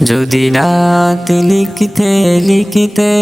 যদি রাত লিখতে লিখতে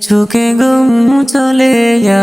চোখে গুম চলে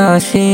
আসে,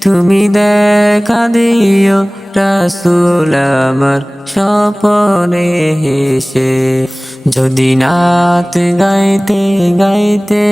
তুমি দেখা দিও রাসুল আমার স্বপনে হেসে। যদি নাত গাইতে গাইতে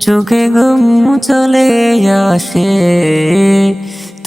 চোখে গুম চলে আসে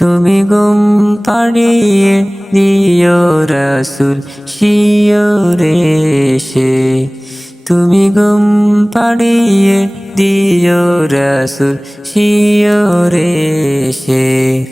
তুমি গুম পাড়িয়ে দিও রসুল শিওরে সে। তুমি গুম পাড়িয়ে দিও রসুল শিওরে সে।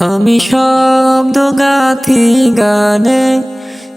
আমি শব্দ গাথি গানে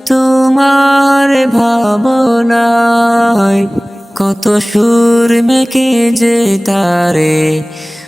তোমার ভাবনায় কত সুর মেকে যে তারে।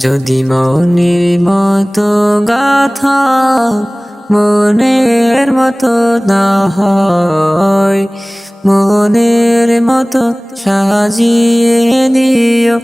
যদি মনের মতো গাথা মনের মতো না হয়, মনের মতো সাজিয়ে দিও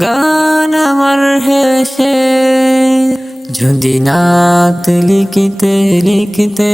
গান আমার হেসে। যদি নাত লিখিতে লিখিতে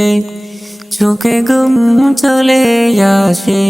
চোখে ঘুম চলে আসে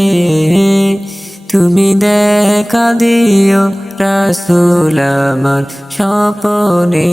তুমি দেখা দিও, রাসুল আমার স্বপনে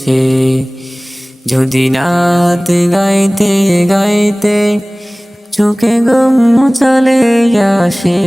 সে যদি নাত গাইতে গাইতে চোখে ঘুম চলে আসে,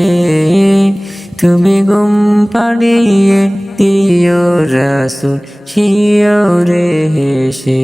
তুমি গুম পাড়িয়ে দিও, রাসুল শিওরে হেসে।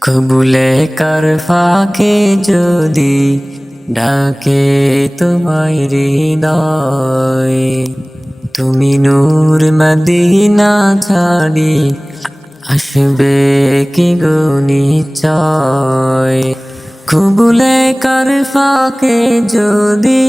কবুলে কার ফাঁকে যদি ডাকে তোমায় হৃদয়। তুমি নূর মদিনা ছাড়ি, আসবে কি গুনি চয় কবুলে কার ফাঁকে যদি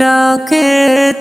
ডাকে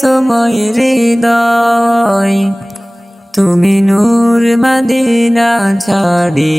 তোমায় হৃদয়। তুমি নূর মদিনা ছাড়ি,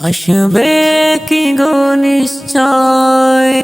আসবে কি গো নিশ্চয়?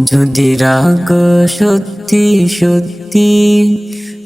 যদি রাগ সত্যি সত্যি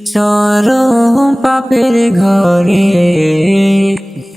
চর পাপের ঘরে।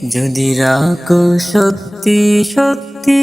যদি রাগ সত্যি সত্যি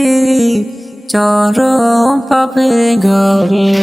চর পাপের ঘরে।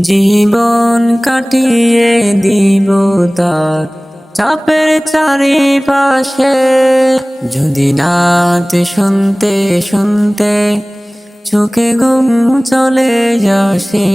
জীবন কাটিয়ে দিব তার চাপের চারিপাশে। যদি নাত শুনতে শুনতে চোখে ঘুম চলে আসে।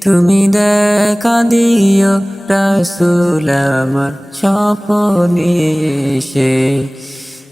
তুমি দেখা দিও রাসুল আমার স্বপনে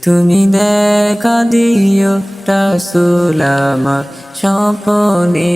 তুমি দেখা দিও রাসুল আমার স্বপনে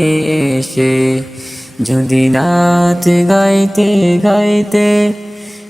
যদি নাচ গাইতে গাইতে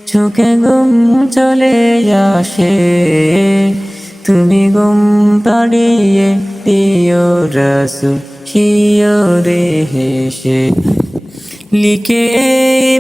চোখে ঘুম চলে আসে তুমি ঘুম পাড়িয়ে দিও রাসু রসু শিওরে হেসে লিখে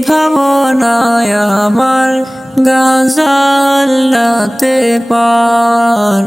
ভাবনায় আমার গাজাল্লাতে পার।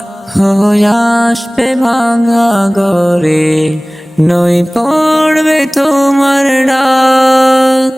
আসবে ভাঙা গরে নই পড়বে তোমার ডাক।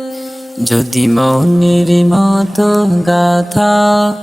যদি মনের মতো গাথা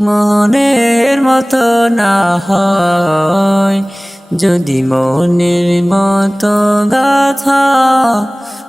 মনের মতো না হয়। যদি মনের মতো গাথা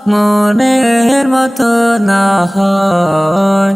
মনের মতো না হয়,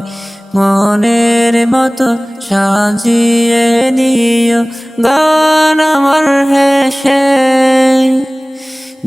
মনের মতো সাজিয়ে নিও গান আমার হেসে।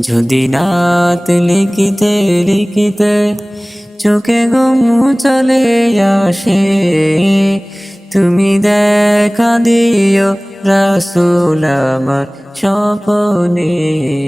যদি নাত লিখিতে লিখিতে চোখে ঘুম চলে আসে তুমি দেখা দিও রাসুল আমার স্বপনে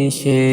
এসে।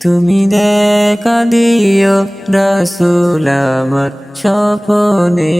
তুমি দেখা দিও রাসুল আমার স্বপনে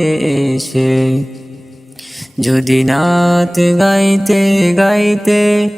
যদি নাত গাইতে গাইতে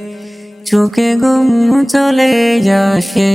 চোখে গুম চলে আসে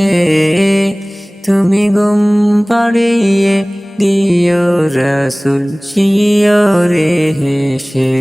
তুমি গুম পাড়িয়ে দিও রসুল শিয়রে হেসে।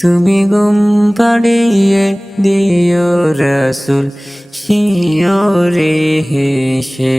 তুমি গুম পাড়িয়ে দিও রসুল শিয়রে হেসে।